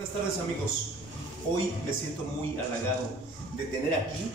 Buenas tardes amigos. Hoy me siento muy halagado de tener aquí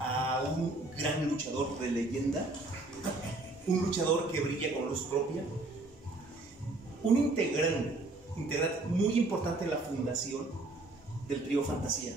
a un gran luchador de leyenda, un luchador que brilla con luz propia, un integrante, integrante muy importante en la fundación del trío Fantasía,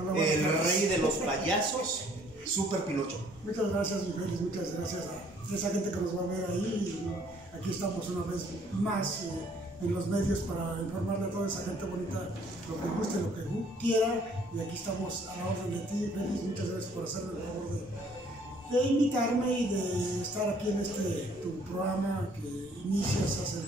Hola, el tardes. rey de los payasos, Super Pinocho. Muchas gracias, mujeres, muchas gracias a esa gente que nos va a ver ahí. Aquí estamos una vez más eh, en los medios para informarle a toda esa gente bonita lo que guste, lo que quiera. Y aquí estamos a la orden de ti, Félix. Muchas gracias por hacerme el favor de, de invitarme y de estar aquí en este tu programa que inicias hace,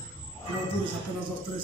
creo que tienes apenas dos, tres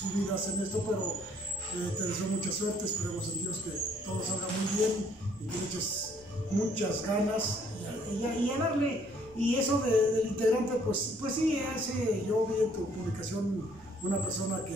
subidas en esto, pero eh, te deseo mucha suerte. Esperemos en Dios que todo salga muy bien y que eches muchas ganas y a- y a darle. Y eso de- del integrante, pues, pues sí, hace, yo vi en tu publicación una persona que,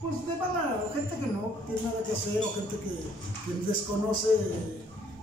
pues de mala, gente que no tiene nada que hacer o gente que, desconoce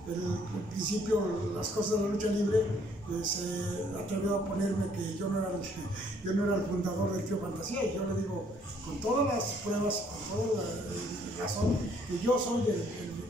el, principio, las cosas de la lucha libre, eh, se atrevió a ponerme que yo no, era el, yo no era el fundador del tío Fantasía. Y yo le digo, con todas las pruebas, con toda la razón, que yo soy el,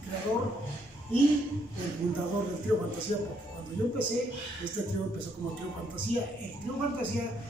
creador y el fundador del trío Fantasía, cuando yo empecé, este trío empezó como trío Fantasía. El trío Fantasía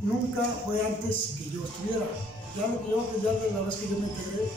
nunca fue antes que yo estuviera. Ya, lo que yo, ya la vez que yo me integré,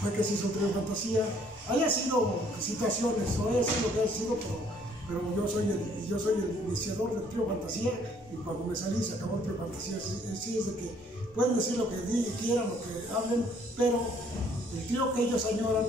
fue que se hizo trío Fantasía. Haya sido situaciones, o haya sido lo que haya sido, pero, pero yo, soy el, yo soy el iniciador del trío Fantasía y cuando me salí se acabó el trío Fantasía. Sí, es de que pueden decir lo que quieran, lo que hablen, pero el trío que ellos añoran,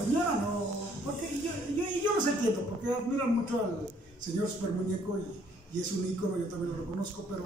añoran, o porque yo, yo, yo los entiendo, porque admiran mucho al señor Super Muñeco y, es un ícono, yo también lo reconozco, pero,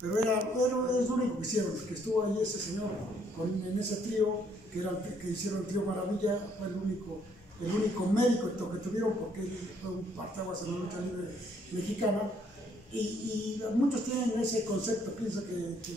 pero era, pero es lo único que hicieron, que estuvo ahí ese señor con, en ese trío, que, era que hicieron el trío Maravilla, fue el único, el único mérito que tuvieron, porque él fue un partaguas en la lucha libre mexicana, y, muchos tienen ese concepto, piensan que, que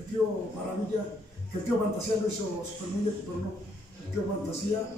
el tío Maravilla, que el tío Fantasía lo hizo Super pero no, el tío Fantasía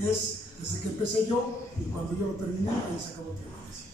es desde que empecé yo y cuando yo lo terminé, ahí se acabó el tío Fantasía.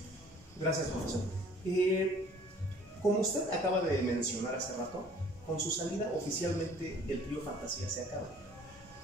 Gracias, profesor. Eh, como usted acaba de mencionar hace rato, con su salida oficialmente el trío Fantasía se acaba.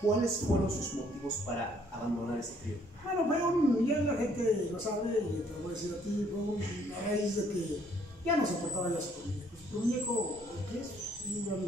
¿Cuáles fueron sus motivos para abandonar este trío? Bueno, fue un, ya la gente lo sabe y te lo voy a decir a ti, fue un- a raíz de que ya no soportaba ya Super Muñeco. Super Muñeco, ¿qué es? Un gran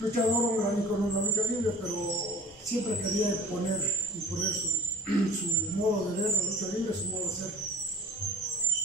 luchador, un gran icono en la lucha libre, pero siempre quería imponer, imponer su, su modo de ver la lucha libre, su modo de ser.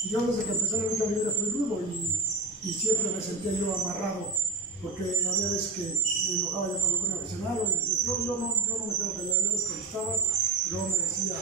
Y yo desde que empecé la lucha libre fui rudo y, y siempre me sentía yo amarrado, porque había veces que me enojaba ya cuando ponía aficionado, y yo, yo, no, yo no me quedo callado, yo les contestaba, y luego me decía,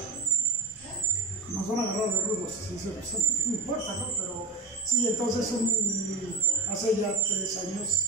nos van a agarrar de rudos, y dice, pues, ¿qué me importa, no? Pero sí, entonces un- hace ya tres años,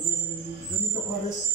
el Benito Juárez,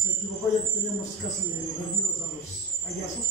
se equivocó ya que teníamos casi vendidos a los payasos,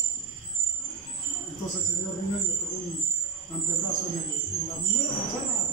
entonces el señor vino y me pegó un antebrazo en, el- en la mera manzana,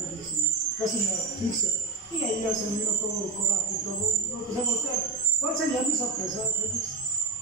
casi me asfixia. Y ahí ya se vino todo el coraje y todo, y lo empecé a golpear. ¿Cuál sería mi sorpresa, Félix?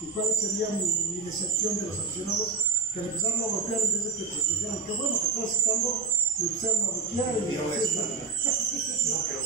¿Y cuál sería mi, mi decepción de los aficionados? Que le empezaron a golpear en vez de que pues, dijeran, qué bueno que estás estando, me empezaron a golpear y es- No, pero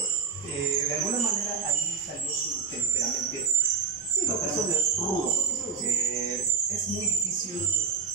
eh, de alguna manera ahí salió su temperamento. Sí, lo personal rudo. Eh, es muy difícil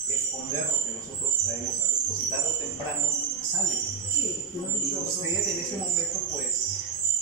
esconder lo que nosotros traemos a pues, tarde o temprano sale. Sí, Y usted en ese momento, pues,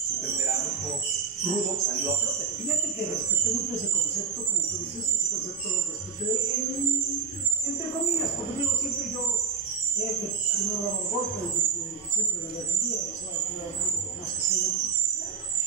su temperamento rudo salió a flote. Fíjate que respeté mucho ese concepto, como tú dices, ese concepto lo respeté en- entre comillas, porque digo, siempre yo el que primero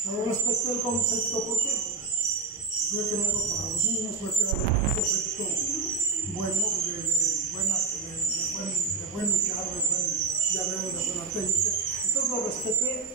Pero respeté el concepto porque fue creado para los niños, fue creado un concepto bueno, de, de buena, de, de buen, de buen de buen llaveo, de buena técnica. Entonces lo respeté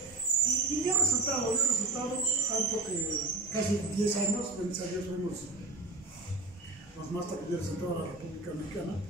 y, y dio resultado, dio resultado, tanto que casi 10 años, bendito a Dios, fuimos los más taquilleros en toda la República Mexicana.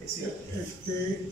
Es cierto. Este,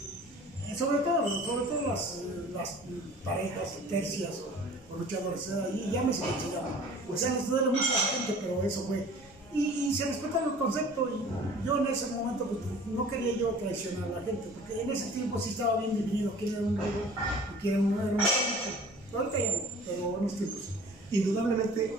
sobre todo, sobre todo las, las parejas, tercias o, luchadores, y ya me se llama. O sea, les mucho a la gente, pero eso fue. Y, y se respetó el concepto, y yo en ese momento pues, no quería yo traicionar a la gente, porque en ese tiempo sí estaba bien dividido quién era un rudo y quién era un, técnico. Ahorita ya pero en esos tiempos. Indudablemente,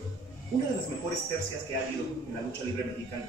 una de las mejores tercias que ha habido en la lucha libre mexicana.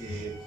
Eh,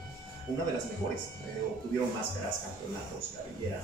una de las mejores. Eh, obtuvieron máscaras, campeonatos, cabellera.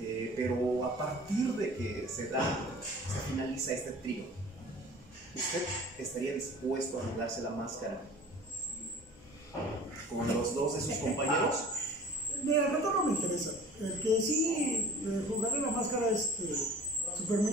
Eh, pero a partir de que se da, se finaliza este trío, ¿usted estaría dispuesto a jugarse la máscara con los dos de sus compañeros? Mira, el reto no me interesa. El que sí eh, la máscara es este, Super no,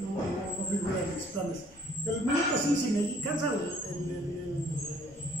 no, no, figura en mis planes. El muñeco sí, si me cansa el, el,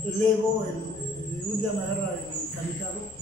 el, ego, un día me agarra el kamikado.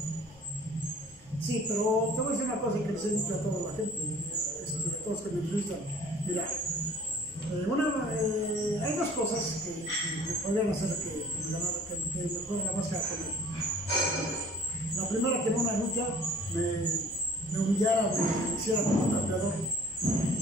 Sí, pero te voy a decir una cosa que les he dicho a toda la gente, a todos que me gustan. Mira, eh, una, eh, hay dos cosas que, que podrían hacer que, que, que, que me juegue la máscara con. La primera que en una lucha me, humillara, me hiciera como trapeador.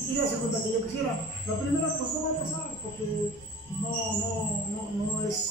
Y la segunda que yo quisiera. La primera pues no va a pasar porque no, no, no, no es...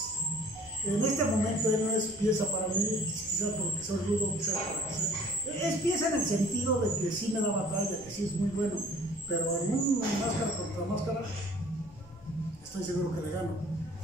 En este momento él no es pieza para mí, quizás porque soy rudo, quizás para que sea. Es pieza en el sentido de que sí me da batalla, que sí es muy bueno. Pero en un máscara contra máscara, estoy seguro que le gano.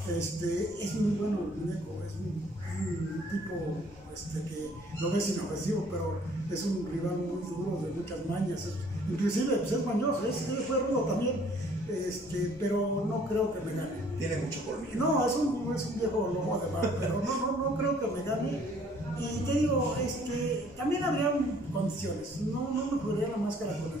Este, es muy bueno el muñeco, es un, un tipo este, que lo ves inofensivo, pero es un rival muy duro, de muchas mañas. Es, inclusive pues, es mañoso, es, fue rudo también, este, pero no creo que me gane. Tiene mucho colmillo. No, es un, es un viejo lobo de mar, pero no, no, no creo que me gane. Y te digo, este, también habría condiciones. No, no me jugaría la máscara con el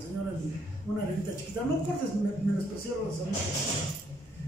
señor en una arenita chiquita. No por menospreciar a los amigos.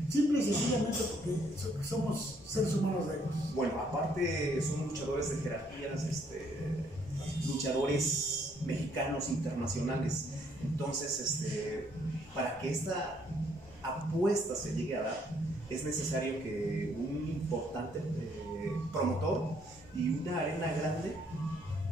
Simple y sencillamente porque somos seres humanos de egos. Bueno, aparte son luchadores de jerarquías, este, luchadores mexicanos internacionales. Entonces, este, para que esta apuesta se llegue a dar, es necesario que un importante eh, promotor y una arena grande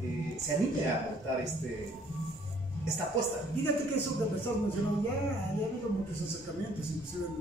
eh, se anime a montar este, esta apuesta. Fíjate que eso que estás mencionando, ya, ya ha habido muchos acercamientos, inclusive en,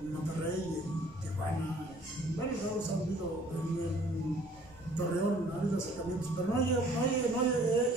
en Monterrey, en Tijuana, en varios lados ha habido, en, en, Torreón ha habido acercamientos, pero no, hay, no, hay, no hay,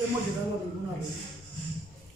hemos llegado a ninguna vez.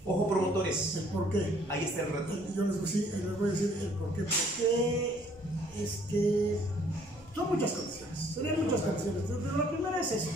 Ojo promotores. ¿El por qué? Ahí está el reto. Yo les, voy a decir el por qué. Porque es que son muchas condiciones, Pero la primera es eso,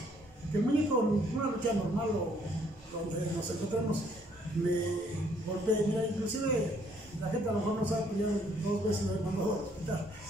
que el en una lucha normal o donde nos encontramos me golpee. Mira, inclusive la gente a lo mejor no sabe que yo dos veces lo he mandado al hospital.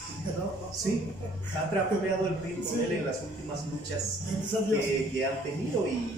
Sí, ha trapeado el ritmo sí. él en las últimas luchas que, que, han tenido y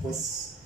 pues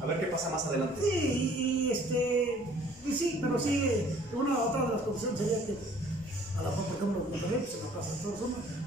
a ver qué pasa más adelante. Sí, y este, y sí, pero sí, una otra de las condiciones sería que a la por ejemplo, en Monterrey, pues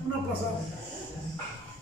una plaza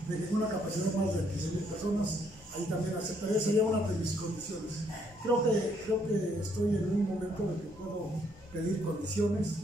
de toros, una, una plaza de una capacidad más de 15 mil personas, ahí también aceptaría, sería una de mis condiciones. Creo que, creo que estoy en un momento en que puedo pedir condiciones.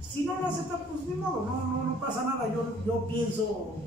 Si no lo aceptan, pues ni modo, no, no, no pasa nada. Yo, yo pienso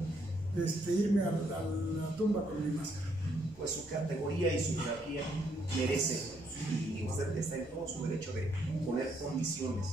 este, irme a, a, la tumba con mi máscara. Pues su categoría y su jerarquía merece y usted está en todo su derecho de poner condiciones.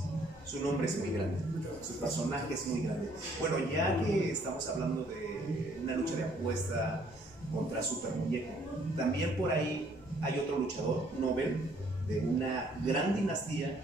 Su nombre es muy grande, su personaje es muy grande. Bueno, ya que estamos hablando de una lucha de apuesta contra Super Muñeco, también por ahí hay otro luchador, Nobel, de una gran dinastía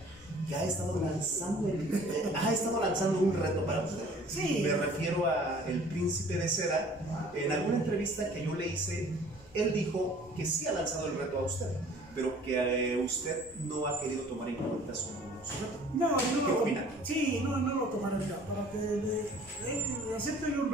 que ha estado lanzando, el, ha estado lanzando un reto para usted. Sí. Me refiero a el príncipe de seda. En alguna entrevista que yo le hice, él dijo que sí ha lanzado el reto a usted pero que eh, usted no ha querido tomar en cuenta su, su. No, ¿Qué no lo, opina? Sí, no, no lo tomaré ya, para que le, le, acepte yo un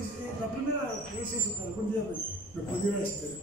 es, la primera es eso, que algún día me, me pudiera, este,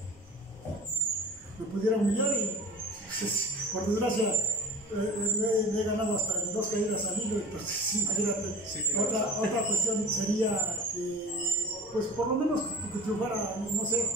me pudiera humillar y, pues, por desgracia, eh, le, he ganado hasta en dos caídas al hilo, entonces imagínate. Sí, otra, otra cuestión sería que, pues por lo menos que triunfara, no sé,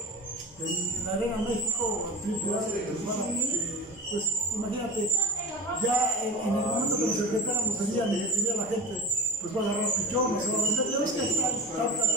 en la Arena México en A, bueno, eh, pues imagínate, ya en, en, el momento que nos enfrentáramos, diría, diría la gente, pues va a agarrar pichón, se va a vender. Ya ves que hay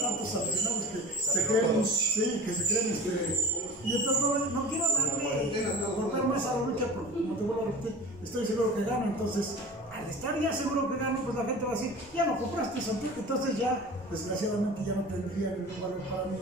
tantos aficionados que se creen, sí, que se creen este. Y entonces no, no quiero darle, cortar más a la lucha, porque como te vuelvo a repetir, estoy seguro que gano, entonces al estar ya seguro que gano, pues la gente va a decir, ya no compraste Santiago, entonces ya, desgraciadamente ya no tendría ningún valor para mí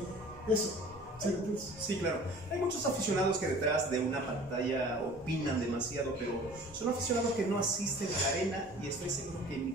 eso. Sí, claro. Hay muchos aficionados que detrás de una pantalla opinan demasiado, pero son aficionados que no asisten a la arena y estoy seguro que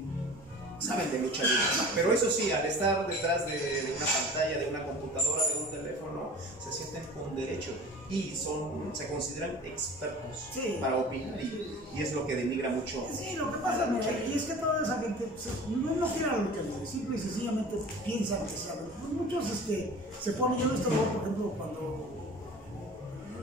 saben de lucha libre. Pero eso sí, al estar detrás de, una pantalla, de una computadora, de un teléfono, se sienten con derecho y son, se consideran expertos para opinar y, es lo que denigra mucho. Sí, lo que pasa y es que toda esa gente no, no quiere la lucha libre, simple y sencillamente piensan que saben. Muchos este, se ponen, yo esto por ejemplo, cuando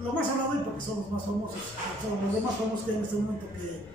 lo más hablado y porque son los más famosos, son los demás famosos que hay en este momento que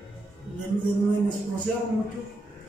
le, le, mucho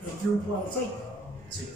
el triunfo al Psycho. Sí.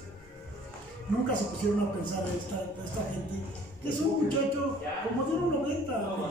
Nunca se pusieron a pensar esta, esta gente que es un muchacho como de un 90,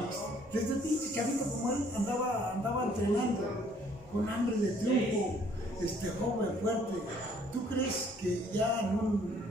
desde el pinche chavito como él andaba, andaba entrenando con hambre de triunfo, este joven, fuerte. ¿Tú crees que ya en, un,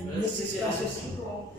en esos casos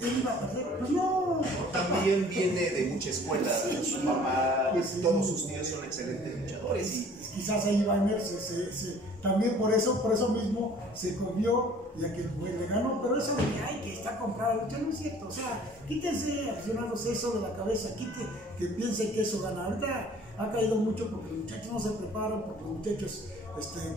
él iba a perder? Pues no. También viene de mucha escuela. Su papá, todos sus tíos son excelentes luchadores. Y... Quizás ahí va a se, se también por eso, por eso mismo se comió y a que le ganó, pero eso de que, ay, que está comprada la no es cierto. O sea, quítense aficionados eso de la cabeza, quite que piensen que eso gana. Ahorita ha caído mucho porque los muchachos no se preparan, porque los muchachos, este,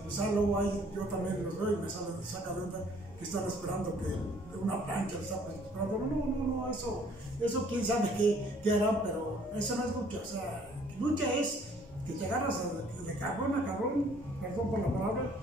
pues luego hay, yo también los veo y me sale, saca de onda que están esperando que una plancha está esperando. No, no, no, eso, eso quién sabe qué, qué harán, pero eso no es lucha. O sea, lucha es que te agarras de cabrón a cabrón, perdón por la palabra,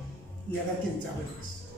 y a ver quién sabe más.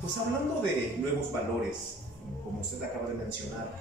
Pues hablando de nuevos valores, como usted acaba de mencionar,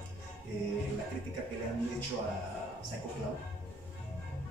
eh, la crítica que le han hecho a Psycho Cloud,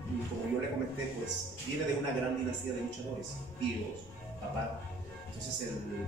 y como yo le comenté, pues viene de una gran dinastía de luchadores, Heroes, Papá. Entonces el,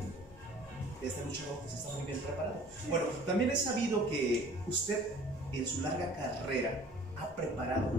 este luchador pues está muy bien preparado. Bueno, también he sabido que usted en su larga carrera ha preparado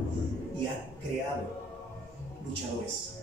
y ha creado luchadores.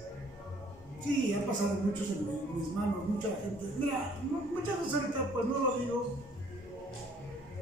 Sí, han pasado muchos en mis manos, mucha gente. Mira, muchas veces ahorita pues no lo digo,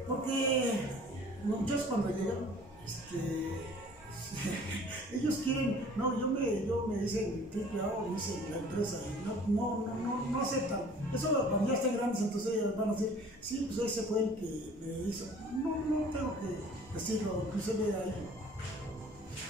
porque muchos cuando llegan, este, ellos quieren, no, yo me, yo me dicen triple A o dicen la empresa, y no, no, no, no, aceptan. Eso cuando ya están grandes, entonces ellos van a decir, sí, pues ese fue el que me hizo. No, no tengo que decirlo, inclusive hay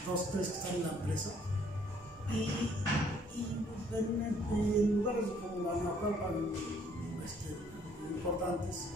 dos, tres que están en la empresa y, en, lugares como Guanajuato, este, importantes,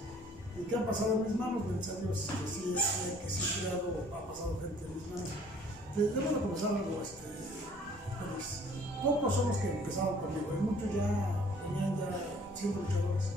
y que han pasado en mis manos, gracias a Dios, que sí, que sí he ha pasado gente en mis manos. Debo de comenzar algo, este, pues, pocos son los que empezaron conmigo, y muchos ya venían ya siendo luchadores,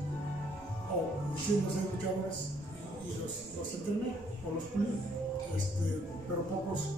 o diciendo ser luchadores, y los, los entrené, o los pulí, este, pero pocos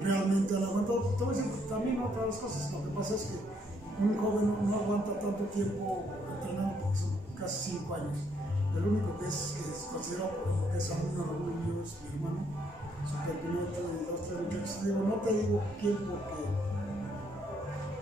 realmente a decir también otras cosas. Lo que pasa es que un joven no aguanta tanto tiempo entrenando porque son casi 5 años. El único que es, que es considerado que es amigo mío es mi hermano, super piloto de dos, tres muchachos. Digo, no te digo quién porque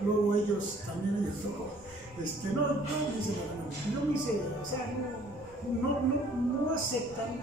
luego ellos también ellos este, no, no me hice la Yo me hice, o sea, no, aceptan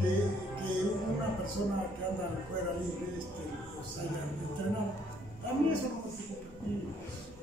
que, que, una persona que anda fuera libre este, salgan entrenar. A mí eso no me preocupa. Y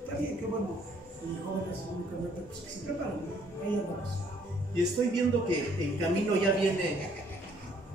está bien, qué bueno. Y jóvenes únicamente pues, que se preparan. Ahí andamos. Y estoy viendo que en camino ya viene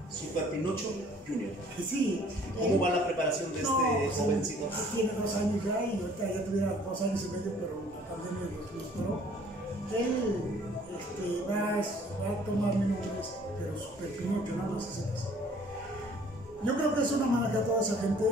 Super Pinocho Junior. Sí. ¿Cómo eh, va la preparación de no, este pues, jovencito? Tiene dos años ya y ahorita ya tuviera dos años y medio, pero la pandemia los paró. Él este, va, va, a tomar mi nombre, pero Super Pinocho, nada más ese yo creo que es una manera a toda esa gente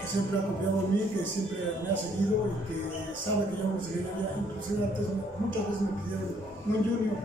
que siempre ha confiado en mí, que siempre me ha seguido y que sabe que yo no seguiría. Inclusive antes muchas veces me pidieron un junior,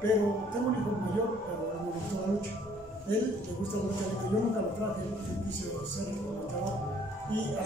pero tengo un hijo mayor, pero me gustó la lucha. Él le gusta la lucha, yo nunca lo traje, él quiso ser luchador. Y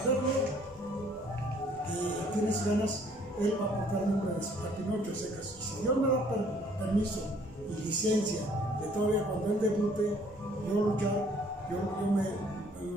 que tienes ganas, él va a el nombre de su Pinocho Secas. Si Dios me da permiso y licencia de todavía cuando él debute, yo luchar, yo, yo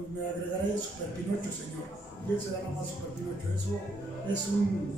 me, agregaré Super Pinocho, señor. Y él será más Super Pinocho. Eso es un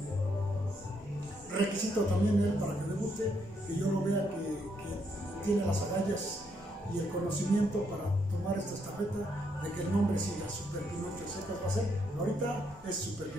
requisito también él para que debute, que yo lo vea que, que tiene las agallas y el conocimiento para tomar esta estafeta de que el nombre siga Super Pinocho Secas va a ser. Ahorita es Super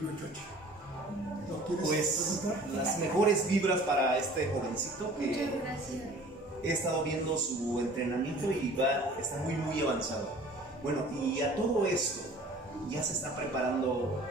pues las mejores vibras para este jovencito que Muchas gracias. he estado viendo su entrenamiento y va, está muy, muy avanzado. Bueno, y a todo esto, ya se está preparando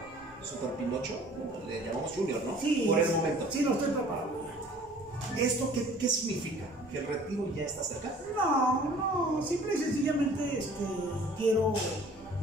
Super Pinocho, le llamamos Junior, ¿no? Sí, Por el momento. Sí, lo estoy preparando. ¿Esto qué, qué significa? ¿Que el retiro ya está cerca? No, no, simple y sencillamente este, quiero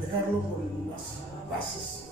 dejarlo con las bases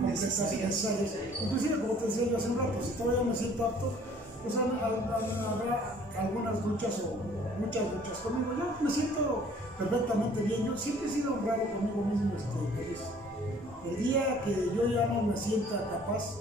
Necesarias. Inclusive, como te decía yo hace un rato, si todavía me siento apto, pues habrá algunas luchas o muchas luchas conmigo. Yo me siento perfectamente bien. Yo siempre he sido honrado conmigo mismo, este. El día que yo ya no me sienta capaz,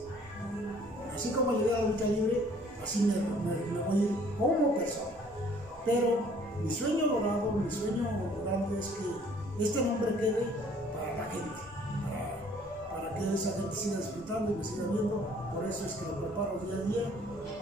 así como llegué a la lucha libre, así me, me- me voy a ir como persona. Pero mi sueño dorado, mi sueño grande es que este nombre quede para la gente, que esa gente siga disfrutando y me siga viendo. Por eso es que lo preparo día a día.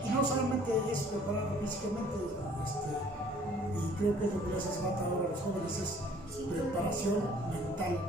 Y no solamente es prepararlo físicamente, este, y creo que es lo que les hace falta ahora a los jóvenes, es preparación mental.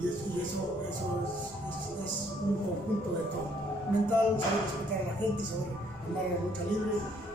Y, es- y eso, eso es, es- es un conjunto de todo. Mental, saber respetar a la gente, saber amar la lucha libre,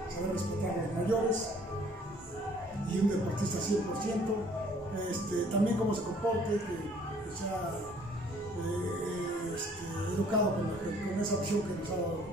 saber respetar a los mayores y un deportista 100%. Este, también cómo se comporte, que, que sea eh, este, educado con, esa opción que nos ha dado.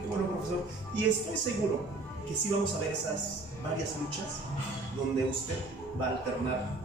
Qué bueno, profesor. Y estoy seguro que sí vamos a ver esas varias luchas donde usted va a alternar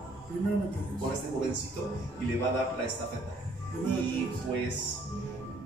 con este jovencito y le va a dar la estafeta. Y pues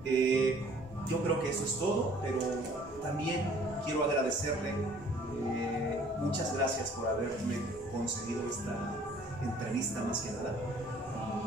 eh, yo creo que eso es todo, pero también quiero agradecerle. eh, muchas gracias por haberme concedido esta entrevista más que nada.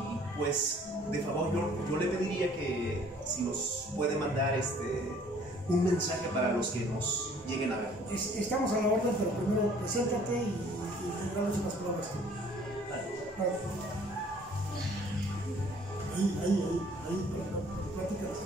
Y pues de favor yo, yo le pediría que si nos puede mandar este un mensaje para los que nos lleguen a ver. Es- estamos a la orden, pero primero preséntate y, y, unas palabras. Claro. Ahí, ahí, ahí, ahí, platicas.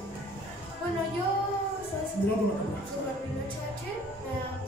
Bueno, yo soy. Super Pinocho H,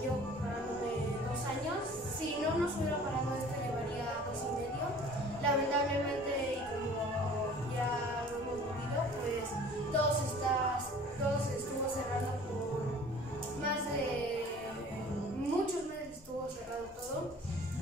llevo parándome dos años. Si no nos hubiera parado esto, llevaría dos y medio. Lamentablemente,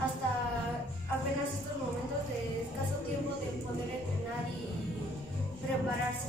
Hasta apenas estos momentos de escaso tiempo de poder entrenar y prepararse.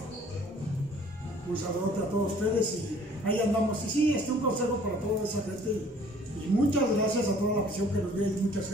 Un saludote a todos ustedes y ahí andamos. Y sí, este un consejo para toda esa gente. Y, y muchas gracias a toda la afición que nos ve y muchas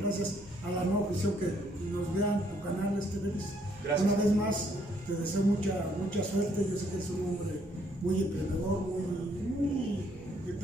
gracias a la nueva afición que nos vea en tu canal, este Belis. Gracias. Una vez más, te deseo mucha, mucha suerte. Yo sé que eres un hombre muy emprendedor, muy, muy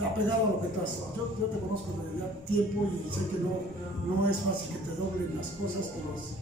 apegado a lo que haces. Yo, yo te conozco desde ya tiempo y sé que no, no es fácil que te doblen las cosas, que los-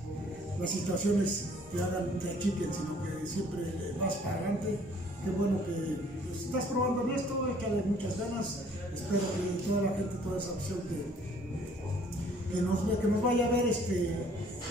las situaciones te hagan, te achiquen, sino que siempre vas para adelante. Qué bueno que pues, estás probando en esto, échale muchas ganas. Espero que toda la gente, toda esa opción que, que, nos, que nos vaya a ver, este,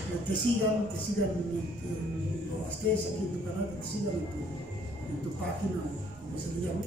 que te sigan, te sigan en, en donde estés aquí en tu canal, que te sigan en tu, en tu página, como se le llame.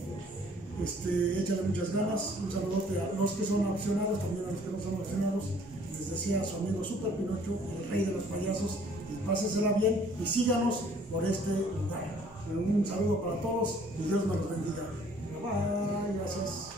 Este, échale muchas ganas. Un saludote a los que son opcionados, también a los que no son opcionados. Les decía su amigo Super Pinocho, el rey de los payasos. Y pásesela bien y síganos por este lugar. Un saludo para todos y Dios nos los bendiga. Bye, gracias.